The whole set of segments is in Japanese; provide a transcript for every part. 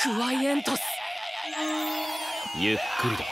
クワイエントス。ゆっくりだ。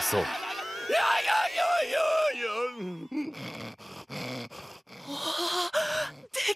そう。で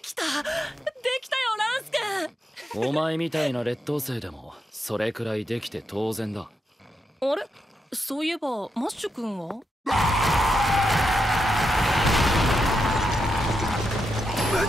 きた。できたよランス君。お前みたいな劣等生でもそれくらいできて当然だ。あれ？そういえばマッシュ君は？む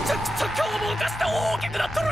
ちゃくちゃ凶暴化して大きくなっとる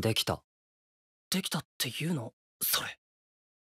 できた。できたっていうの？それ。